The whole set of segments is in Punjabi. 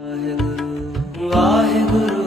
ਵਾਹਿਗੁਰੂ ਵਾਹਿਗੁਰੂ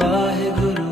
ਵਾਹਿਗੁਰੂ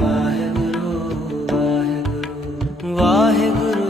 ਵਾਹਿਗੁਰੂ ਵਾਹਿਗੁਰੂ ਵਾਹਿਗੁਰੂ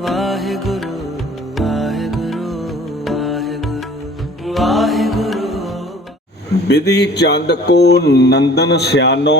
ਵਾਹਿਗੁਰੂ ਵਾਹਿਗੁਰੂ ਵਾਹਿਗੁਰੂ ਵਾਹਿਗੁਰੂ। ਵਿਧੀ ਚੰਦ ਕੋ ਨੰਦਨ ਸਿਆਨੋ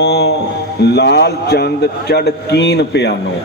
ਲਾਲ ਚੰਦ ਚੜਕੀਨ ਪਿਆਨੋ।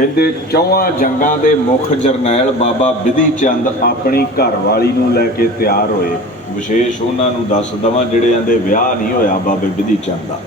ਕਹਿੰਦੇ ਚੌਵਾਂ ਜੰਗਾਂ ਦੇ ਮੁੱਖ ਜਰਨੈਲ ਬਾਬਾ ਵਿਧੀ ਚੰਦ ਆਪਣੀ ਘਰਵਾਲੀ ਨੂੰ ਲੈ ਕੇ ਤਿਆਰ ਹੋਏ। ਵਿਸ਼ੇਸ਼ ਉਹਨਾਂ ਨੂੰ ਦੱਸ ਦਵਾਂ ਜਿਹੜਿਆਂ ਦੇ ਵਿਆਹ ਨਹੀਂ ਹੋਇਆ ਬਾਬੇ ਵਿਧੀ ਚੰਦ ਦਾ।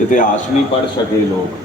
ਇਤਿਹਾਸ ਨਹੀਂ ਪੜ ਸਕੇ ਲੋਕ।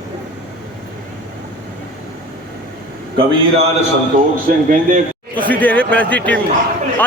ਕਵੀਰਾਜ ਸੰਤੋਖ ਸਿੰਘ ਕਹਿੰਦੇ, ਤੁਸੀਂ ਦੇ ਰਹੇ ਪ੍ਰੈਸ ਦੀ ਟੀਮ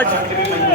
ਅੱਜ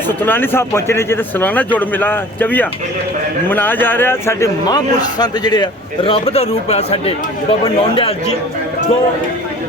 ਸਤਨਾਨੀ ਸਾਹਿਬ ਪਹੁੰਚੇ ਨੇ ਜਿਹੜੇ ਸਲਾਨਾ ਜੋੜ ਮਿਲਾ ਚਵੀਆ। ਮਨਾਇਆ ਜਾ ਰਿਹਾ ਸਾਡੇ ਮਹਾਂਪੁਰਸ਼ ਸੰਤ ਜਿਹੜੇ ਆ ਰੱਬ ਦਾ ਰੂਪ ਆ ਸਾਡੇ ਬਾਬਾ ਨੌਂਡਿਆਲ ਜੀ। ਤੋਂ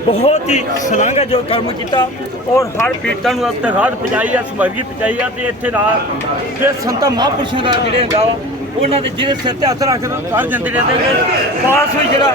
ਬਹੁਤ ਹੀ ਸਲਾਂਘਾ ਜੋ ਕਰਮ ਕੀਤਾ ਔਰ ਹਰ ਪੀੜਤਾਂ ਨੂੰ ਆਪਣੇ ਰਾਹ ਪਹੁੰਚਾਈ ਆ ਸਮਰਗੀ ਪਹੁੰਚਾਈ ਆ ਤੇ ਇੱਥੇ ਨਾਲ ਜਿਹੜੇ ਸੰਤਾਂ ਮਹਾਂਪੁਰਸ਼ਾਂ ਦਾ ਜਿਹੜੇ ਹੈਗਾ ਵਾ, ਉਹਨਾਂ ਦੇ ਜਿਹਦੇ ਸਿਰ ਤੇ ਹੱਥ ਰੱਖ ਕੇ ਕਰ ਜਾਂਦੇ ਨੇ ਤੇ ਪਾਸ ਵੀ ਜਿਹੜਾ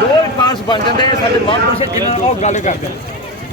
ਰੋਜ਼ ਪਾਸ ਬਣ ਜਾਂਦੇ ਸਾਡੇ ਮਹਾਂਪੁਰਸ਼ ਜਿਹਨਾਂ ਨਾਲ ਉਹ ਗੱਲ ਕਰਦੇ ਨੇ।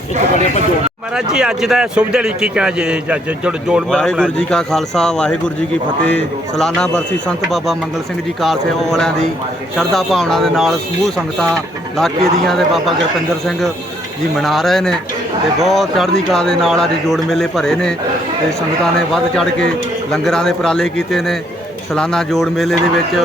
ਇੱਕ ਬੜੇ ਆਪਾਂ ਮਹਾਰਾਜ ਜੀ, ਅੱਜ ਦਾ ਸ਼ੁਭ ਦਿਹਾੜੀ ਕੀ ਕਹਿਣਾ ਜੀ ਜੋੜ ਜੋੜ ਵਾਹਿਗੁਰੂ ਜੀ ਕਾ ਖਾਲਸਾ, ਵਾਹਿਗੁਰੂ ਜੀ ਕੀ ਫਤਿਹ। ਸਲਾਨਾ ਬਰਸੀ ਸੰਤ ਬਾਬਾ ਮੰਗਲ ਸਿੰਘ ਜੀ ਕਾਰ ਸੇਵਾ ਵਾਲਿਆਂ ਦੀ ਸ਼ਰਧਾ ਭਾਵਨਾ ਦੇ ਨਾਲ ਸਮੂਹ ਸੰਗਤਾਂ, ਇਲਾਕੇ ਦੀਆਂ ਤੇ ਬਾਬਾ ਗੁਰਪਿੰਦਰ ਸਿੰਘ ਜੀ ਮਨਾ ਰਹੇ ਨੇ ਤੇ ਬਹੁਤ ਚੜ੍ਹਦੀ ਕਲਾ ਦੇ ਨਾਲ ਅੱਜ ਜੋੜ ਮੇਲੇ ਭਰੇ ਨੇ ਤੇ ਸੰਗਤਾਂ ਨੇ ਵੱਧ ਚੜ੍ਹ ਕੇ ਲੰਗਰਾਂ ਦੇ ਉਪਰਾਲੇ ਕੀਤੇ ਨੇ। ਸਲਾਨਾ ਜੋੜ ਮੇਲੇ ਦੇ ਵਿੱਚ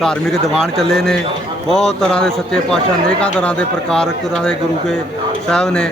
ਧਾਰਮਿਕ ਦੀਵਾਨ ਚੱਲੇ ਨੇ। ਬਹੁਤ ਤਰ੍ਹਾਂ ਦੇ ਸੱਚੇ ਪਾਤਸ਼ਾਹ ਅਨੇਕਾਂ ਤਰ੍ਹਾਂ ਦੇ ਪ੍ਰਕਾਰ ਤਰ੍ਹਾਂ ਦੇ ਗੁਰੂ ਕੇ ਸਾਹਿਬ ਨੇ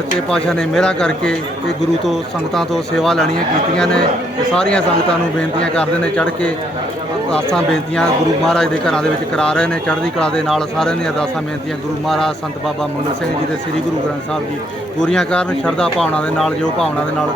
ਸੱਚੇ ਪਾਤਸ਼ਾਹ ਨੇ ਮਿਹਰਾ ਕਰਕੇ ਤੇ ਗੁਰੂ ਤੋਂ, ਸੰਗਤਾਂ ਤੋਂ ਸੇਵਾ ਲੈਣੀਆਂ ਕੀਤੀਆਂ ਨੇ ਤੇ ਸਾਰੀਆਂ ਸੰਗਤਾਂ ਨੂੰ ਬੇਨਤੀਆਂ ਕਰਦੇ ਨੇ ਚੜ੍ਹ ਕੇ ਅਰਦਾਸਾਂ ਬੇਨਤੀਆਂ ਗੁਰੂ ਮਹਾਰਾਜ ਦੇ ਘਰਾਂ ਦੇ ਵਿੱਚ ਕਰਾ ਰਹੇ ਨੇ, ਚੜ੍ਹਦੀ ਕਲਾ ਦੇ ਨਾਲ ਸਾਰਿਆਂ ਦੀਆਂ ਅਰਦਾਸਾਂ ਬੇਨਤੀਆਂ ਗੁਰੂ ਮਹਾਰਾਜ, ਸੰਤ ਬਾਬਾ ਮੰਗਲ ਸਿੰਘ ਜੀ ਦੇ, ਸ੍ਰੀ ਗੁਰੂ ਗ੍ਰੰਥ ਸਾਹਿਬ ਜੀ ਪੂਰੀਆਂ ਕਰਨ, ਸ਼ਰਧਾ ਭਾਵਨਾ ਦੇ ਨਾਲ ਜੋ ਭਾਵਨਾ ਦੇ ਨਾਲ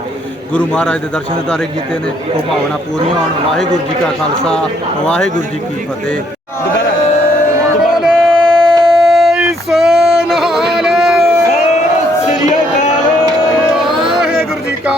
ਗੁਰੂ ਮਹਾਰਾਜ ਦੇ ਦਰਸ਼ਨ ਦਿਦਾਰੇ ਕੀਤੇ ਨੇ, ਉਹ ਭਾਵਨਾ ਪੂਰੀਆਂ ਹੋਣ। ਵਾਹਿਗੁਰੂ ਜੀ ਕਾ ਖਾਲਸਾ, ਵਾਹਿਗੁਰੂ ਜੀ ਕੀ ਫਤਿਹ।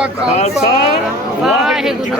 ਵਾਹਿਗੁਰੂ ਜੀ ਖਾਲਸਾ, ਵਾਹਿਗੁਰੂ ਜੀ ਕੀ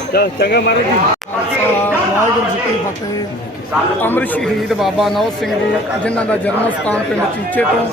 ਫਤਿਹ। ਚੰਗਾ ਮਹਾਰਾਜ ਜੀ। ਵਾਹਿਗੁਰੂ ਜੀ ਕੀ ਫਤਿਹ। ਅਮਰ ਸ਼ਹੀਦ ਬਾਬਾ ਨੌ ਸਿੰਘ ਜੀ, ਜਿਨ੍ਹਾਂ ਦਾ ਜਨਮ ਸਥਾਨ ਪਿੰਡ ਚੀਚੇ ਤੋਂ।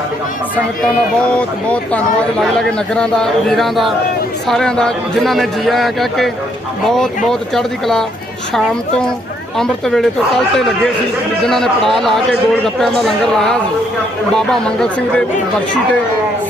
ਸੰਗਤਾਂ ਦਾ ਬਹੁਤ ਬਹੁਤ ਧੰਨਵਾਦ ਲੱਗ ਲੱਗੇ ਨਗਰਾਂ ਦਾ, ਵੀਰਾਂ ਦਾ, ਸਾਰਿਆਂ ਦਾ, ਜਿਨ੍ਹਾਂ ਨੇ ਜੀਆ ਕਹਿ ਕੇ। ਬਹੁਤ ਬਹੁਤ ਚੜ੍ਹਦੀ ਕਲਾ। ਸ਼ਾਮ ਤੋਂ ਅੰਮ੍ਰਿਤ ਵੇਲੇ ਤੋਂ ਕੱਲ ਤੇ ਲੱਗੇ ਸੀ, ਜਿਨ੍ਹਾਂ ਨੇ ਪੜਾ ਲਾ ਕੇ ਗੋਲ ਗੱਪਿਆਂ ਦਾ ਲੰਗਰ ਲਾਇਆ ਸੀ। ਬਾਬਾ ਮੰਗਲ ਸਿੰਘ ਦੇ ਬਖਸ਼ੀ ਦੇ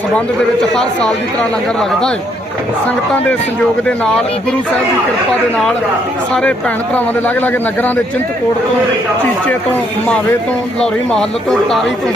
ਸਬੰਧ ਦੇ ਵਿੱਚ ਹਰ ਸਾਲ ਦੀ ਤਰ੍ਹਾਂ ਲੰਗਰ ਲੱਗਦਾ ਹੈ। ਸੰਗਤਾਂ ਦੇ ਸੰਯੋਗ ਦੇ ਨਾਲ, ਗੁਰੂ ਸਾਹਿਬ ਦੀ ਕਿਰਪਾ ਦੇ ਨਾਲ ਸਾਰੇ ਭੈਣ ਭਰਾਵਾਂ ਦੇ ਅਲੱਗ-ਅਲੱਗ ਨਗਰਾਂ ਦੇ ਚਿੰਤਕੋਟ ਤੋਂ, ਚੀਚੇ ਤੋਂ, ਮਾਵੇ ਤੋਂ ਲਾਹੌਰੀ ਮਹੱਲ ਤੋਂ, ਤਾਰੀ ਤੋਂ,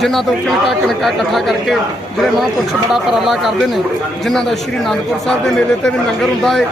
ਜਿਨ੍ਹਾਂ ਤੋਂ ਕਿਣਕਾ ਕਿਣਕਾ ਇਕੱਠਾ ਕਰਕੇ ਜਿਹੜੇ ਮਹਾਂਪੁਰਸ਼ ਬੜਾ ਪਰਾਲਾ ਕਰਦੇ ਨੇ, ਜਿਨ੍ਹਾਂ ਦਾ ਸ਼੍ਰੀ ਅਨੰਦਪੁਰ ਸਾਹਿਬ ਦੇ ਮੇਲੇ ਤੇ ਵੀ ਲੰਗਰ ਹੁੰਦਾ ਹੈ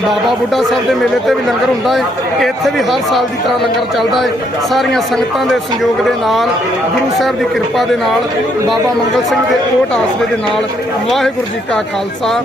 ਬਾਬਾ ਬੁੱਢਾ ਸਾਹਿਬ ਦੇ ਮੇਲੇ ਤੇ ਵੀ ਲੰਗਰ ਹੁੰਦਾ ਹੈ ਇੱਥੇ ਵੀ ਹਰ ਸਾਲ ਦੀ ਤਰ੍ਹਾਂ ਲੰਗਰ ਚੱਲਦਾ ਹੈ ਸਾਰੀਆਂ ਸੰਗਤਾਂ ਦੇ ਸੰਯੋਗ ਦੇ ਨਾਲ, ਗੁਰੂ ਸਾਹਿਬ ਦੀ ਕਿਰਪਾ ਦੇ ਨਾਲ, ਬਾਬਾ ਮੰਗਲ ਸਿੰਘ ਦੇ ਓਟ ਆਸਰੇ ਦੇ ਨਾਲ, ਵਾਹਿਗੁਰੂ ਜੀ ਕਾ ਖਾਲਸਾ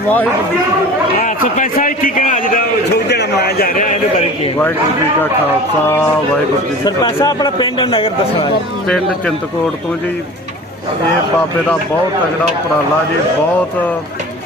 ਵਾਹਿਗੁਰੂ। ਜੀ ਕੀ ਫਤਿਹ। ਹਾਂ ਸੋ ਪੈਸਾ ਹੀ ਕੀ ਕਹਿਣਾ ਅੱਜ ਦਾ ਸ਼ੁਭ ਦਿਹਾੜਾ ਮਨਾਇਆ ਜਾ ਰਿਹਾ ਇਹਦੇ ਬਾਰੇ ਕੀ। ਵਾਹਿਗੁਰੂ ਜੀ ਕਾ ਖਾਲਸਾ ਵਾਹਿਗੁਰੂ ਜੀ ਸਰਪੰਚ ਸਾਹਿਬ ਆਪਣਾ ਪਿੰਡ ਨਗਰ ਦੱਸਣਾ ਪਿੰਡ ਚਿੰਤਕੋਟ ਤੋਂ ਜੀ ਇਹ ਬਾਬੇ ਦਾ ਬਹੁਤ ਤਗੜਾ ਉਪਰਾਲਾ ਜੀ ਬਹੁਤ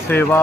ਸੇਵਾ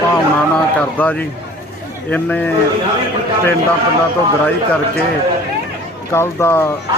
ਭਾਵਨਾ ਨਾਲ ਕਰਦਾ ਜੀ। ਇਹਨੇ ਪਿੰਡਾਂ ਪਿੰਡਾਂ ਤੋਂ ਗ੍ਰਾਈ ਕਰਕੇ ਕੱਲ ਦਾ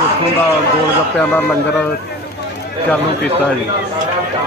ਇੱਥੋਂ ਦਾ ਗੋਲ ਗੱਪਿਆਂ ਦਾ ਲੰਗਰ ਚਾਲੂ ਕੀਤਾ ਜੀ।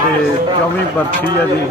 ਤੇ 24 ਬਰਸੀ ਹੈ ਜੀ,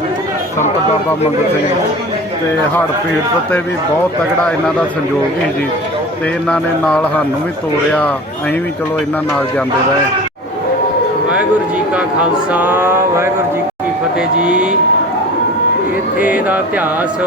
ਸੰਤ ਬਾਬਾ ਮੰਗਲ ਸਿੰਘ। ਜੀ। ਤੇ ਹੜ੍ਹ ਪੀੜਤ ਤੇ ਵੀ ਬਹੁਤ ਤਗੜਾ ਇਹਨਾਂ ਦਾ ਸੰਯੋਗ ਹੀ ਜੀ। ਤੇ ਇਹਨਾਂ ਨੇ ਨਾਲ ਸਾਨੂੰ ਵੀ ਤੋਰਿਆ, ਅਸੀਂ ਵੀ ਚਲੋ ਇਹਨਾਂ ਨਾਲ ਜਾਂਦੇ ਰਹੇ। ਵਾਹਿਗੁਰੂ ਜੀ ਕਾ ਖਾਲਸਾ, ਵਾਹਿਗੁਰੂ ਜੀ ਕੀ ਫਤਿਹ ਜੀ। ਇੱਥੇ ਦਾ ਇਤਿਹਾਸ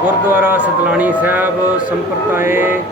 ਗੁਰਦੁਆਰਾ ਸਤਲਾਣੀ ਸਾਹਿਬ ਸੰਪਰਦਾਏ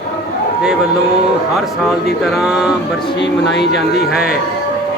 ਦੇ ਵੱਲੋਂ ਹਰ ਸਾਲ ਦੀ ਤਰ੍ਹਾਂ ਬਰਸ਼ੀ ਮਨਾਈ ਜਾਂਦੀ ਹੈ।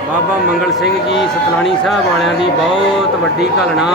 ਬਾਬਾ ਮੰਗਲ ਸਿੰਘ ਜੀ ਸਤਲਾਣੀ ਸਾਹਿਬ ਵਾਲਿਆਂ ਦੀ ਬਹੁਤ ਵੱਡੀ ਘਲਣਾ,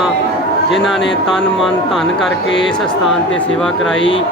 ਜਿਨ੍ਹਾਂ ਨੇ ਤਨ ਮਨ ਧਨ ਕਰਕੇ ਇਸ ਸਥਾਨ ਤੇ ਸੇਵਾ ਕਰਾਈ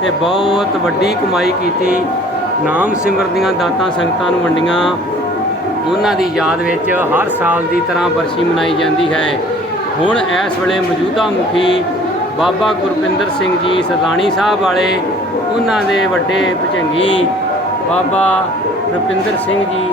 ਤੇ ਬਹੁਤ ਵੱਡੀ ਕਮਾਈ ਕੀਤੀ। ਨਾਮ ਸਿਮਰ ਦੀਆਂ ਦਾਤਾਂ ਸੰਗਤਾਂ ਨੂੰ ਵੰਡੀਆਂ। ਉਹਨਾਂ ਦੀ ਯਾਦ ਵਿੱਚ ਹਰ ਸਾਲ ਦੀ ਤਰ੍ਹਾਂ ਬਰਸ਼ੀ ਮਨਾਈ ਜਾਂਦੀ ਹੈ। ਹੁਣ ਇਸ ਵੇਲੇ ਮੌਜੂਦਾ ਮੁਖੀ ਬਾਬਾ ਗੁਰਪਿੰਦਰ ਸਿੰਘ ਜੀ ਸਰਦਾਣੀ ਸਾਹਿਬ ਵਾਲੇ, ਉਹਨਾਂ ਦੇ ਵੱਡੇ ਭਜੰਗੀ ਬਾਬਾ ਰੁਪਿੰਦਰ ਸਿੰਘ ਜੀ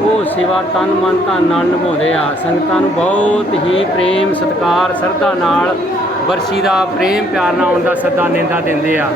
ਉਹ ਸੇਵਾ ਤਨ ਮਨ ਧਨ ਨਾਲ ਨਿਭਾਉਂਦੇ ਆ। ਸੰਗਤਾਂ ਨੂੰ ਬਹੁਤ ਹੀ ਪ੍ਰੇਮ ਸਤਿਕਾਰ, ਸਰਧਾ ਨਾਲ ਬਰਸ਼ੀ ਦਾ ਪ੍ਰੇਮ ਪਿਆਰ ਨਾਲ ਆਉਣ ਦਾ ਸੱਦਾ ਨੇਂਦਾ ਦਿੰਦੇ ਆ।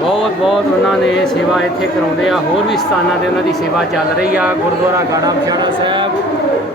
ਬਹੁਤ ਬਹੁਤ ਉਹਨਾਂ ਨੇ ਸੇਵਾ ਇੱਥੇ ਕਰਾਉਂਦੇ ਆ। ਹੋਰ ਵੀ ਸਥਾਨਾਂ ਤੇ ਉਹਨਾਂ ਦੀ ਸੇਵਾ ਚੱਲ ਰਹੀ ਆ। ਗੁਰਦੁਆਰਾ ਗਾੜਾ ਪਛਾੜਾ ਸਾਹਿਬ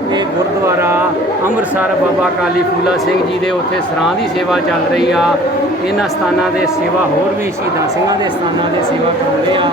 ਤੇ ਗੁਰਦੁਆਰਾ ਅੰਮ੍ਰਿਤਸਰ ਬਾਬਾ ਕਾਲੀ ਫੂਲਾ ਸਿੰਘ ਜੀ ਦੇ ਉੱਥੇ ਸਰਾਂ ਦੀ ਸੇਵਾ ਚੱਲ ਰਹੀ ਆ। ਇਹਨਾਂ ਸਥਾਨਾਂ ਦੇ ਸੇਵਾ ਹੋਰ ਵੀ ਸ਼ਹੀਦਾਂ ਸਿੰਘਾਂ ਦੇ ਸਥਾਨਾਂ ਦੇ ਸੇਵਾ ਕਰਾਉਂਦੇ ਆ।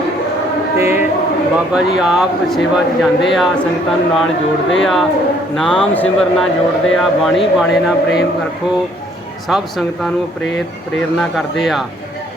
ਤੇ ਬਾਬਾ ਜੀ, ਆਪ ਸੇਵਾ 'ਚ ਜਾਂਦੇ ਆ, ਸੰਗਤਾਂ ਨੂੰ ਨਾਲ ਜੋੜਦੇ ਆ, ਨਾਮ ਸਿਮਰਨਾ ਜੋੜਦੇ ਆ, ਬਾਣੀ ਬਾਣੇ ਨਾਲ ਪ੍ਰੇਮ ਰੱਖੋ, ਸਭ ਸੰਗਤਾਂ ਨੂੰ ਪ੍ਰੇਰ, ਪ੍ਰੇਰਨਾ ਕਰਦੇ ਆ।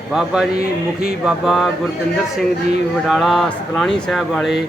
ਬਾਬਾ ਜੀ, ਮੁਖੀ ਬਾਬਾ ਗੁਰਪਿੰਦਰ ਸਿੰਘ ਜੀ, ਵਡਾਲਾ ਸਤਲਾਣੀ ਸਾਹਿਬ ਵਾਲੇ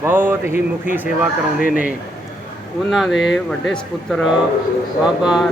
ਬਹੁਤ ਹੀ ਮੁਖੀ ਸੇਵਾ ਕਰਾਉਂਦੇ ਨੇ। ਉਹਨਾਂ ਦੇ ਵੱਡੇ ਸੁਪੁੱਤਰ ਬਾਬਾ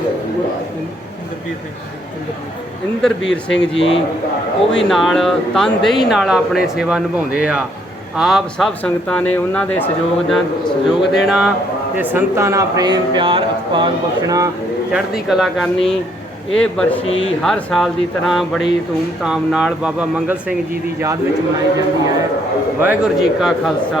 ਇੰਦਰਬੀਰ ਸਿੰਘ ਜੀ। ਉਹ ਵੀ ਨਾਲ ਤਨਦੇਹੀ ਨਾਲ ਆਪਣੇ ਸੇਵਾ ਨਿਭਾਉਂਦੇ ਆ। ਆਪ ਸਭ ਸੰਗਤਾਂ ਨੇ ਉਹਨਾਂ ਦੇ ਸਹਿਯੋਗ ਦਾ ਸਹਿਯੋਗ ਦੇਣਾ ਤੇ ਸੰਤਾਂ ਨਾਲ ਪ੍ਰੇਮ, ਪਿਆਰ ਅਤਪਾਗ ਬਖਸ਼ਣਾ, ਚੜ੍ਹਦੀ ਕਲਾ ਕਰਨੀ। ਇਹ ਬਰਸ਼ੀ ਹਰ ਸਾਲ ਦੀ ਤਰ੍ਹਾਂ ਬੜੀ ਧੂਮ-ਧਾਮ ਨਾਲ ਬਾਬਾ ਮੰਗਲ ਸਿੰਘ ਜੀ ਦੀ ਯਾਦ ਵਿੱਚ ਮਨਾਈ ਜਾਂਦੀ ਹੈ। ਵਾਹਿਗੁਰੂ ਜੀ ਕਾ ਖਾਲਸਾ,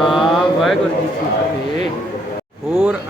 ਵਾਹਿਗੁਰੂ ਜੀ ਕੀ ਫਤਿਹ।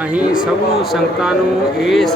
ਅਸੀਂ ਸਭ ਨੂੰ ਸੰਗਤਾਂ ਨੂੰ ਇਸ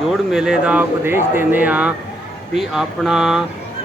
ਜੋੜ ਮੇਲੇ ਦਾ ਉਪਦੇਸ਼ ਦਿੰਦੇ ਹਾਂ ਵੀ ਆਪਣਾ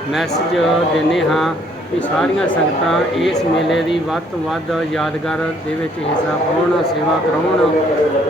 ਮੈਸੇਜ ਦਿੰਦੇ ਹਾਂ ਕਿ ਸਾਰੀਆਂ ਸੰਗਤਾਂ ਇਸ ਮੇਲੇ ਦੀ ਵੱਧ ਤੋਂ ਵੱਧ ਯਾਦਗਾਰ ਦੇ ਵਿੱਚ ਹਿੱਸਾ ਪਾਉਣ, ਸੇਵਾ ਕਰਾਉਣ।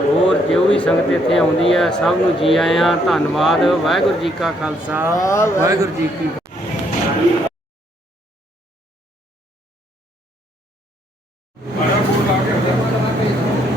ਹੋਰ ਜੋ ਵੀ ਸੰਗਤ ਇੱਥੇ ਆਉਂਦੀ ਹੈ, ਸਭ ਨੂੰ ਜੀ ਆਇਆਂ। ਧੰਨਵਾਦ। ਵਾਹਿਗੁਰੂ ਜੀ ਕਾ ਖਾਲਸਾ। ਵਾਹਿਗੁਰੂ ਜੀ ਕੀ ਫਤਿਹ। ਬੋਲ ਲਾ ਕੇ